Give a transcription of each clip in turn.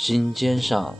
心尖上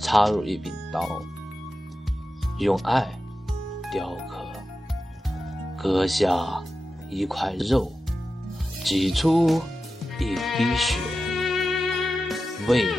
插入一柄刀，用爱雕刻，割下一块肉，挤出一滴血，喂养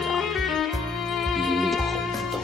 一粒红豆。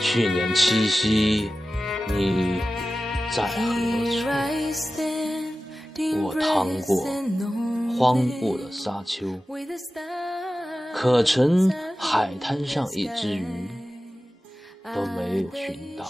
去年七夕，你在何处？我趟过荒芜的沙丘，可曾海滩上一只鱼都没有寻到？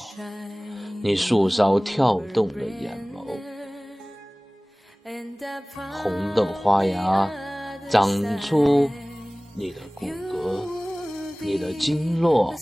你树梢跳动的眼眸，红豆花芽长出你的骨骼，你的经络，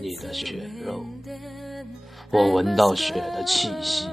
你的血肉。我闻到血的气息，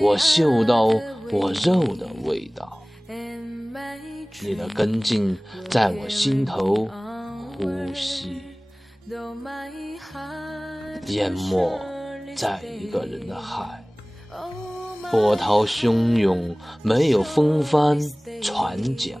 我嗅到。我肉的味道，你的根茎在我心头呼吸，淹没在一个人的海，波涛汹涌，没有风帆、船桨、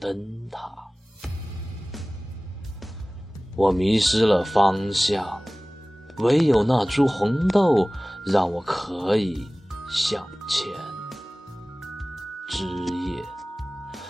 灯塔，我迷失了方向，唯有那株红豆让我可以向前。枝叶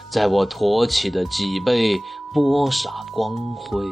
在我托起的脊背播撒光辉，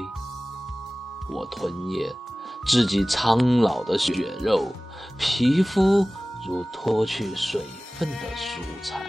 我吞咽自己苍老的血肉，皮肤如脱去水分的蔬菜，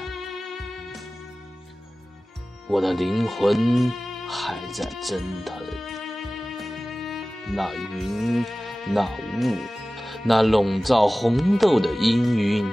我的灵魂还在蒸腾。那云，那雾，那笼罩红豆的氤氲。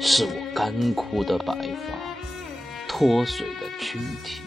是我干枯的白发，脱水的躯体，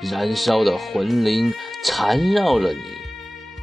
燃烧的魂灵缠绕了你，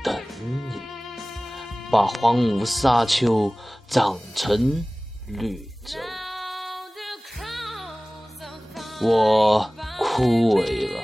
等你，把荒芜沙丘长成绿洲。我枯萎了，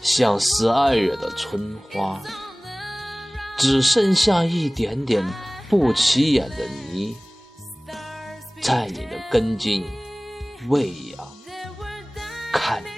像十二月的春花，只剩下一点点不起眼的泥。在你的根茎喂养，看你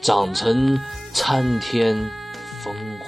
长成参天风华。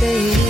Stay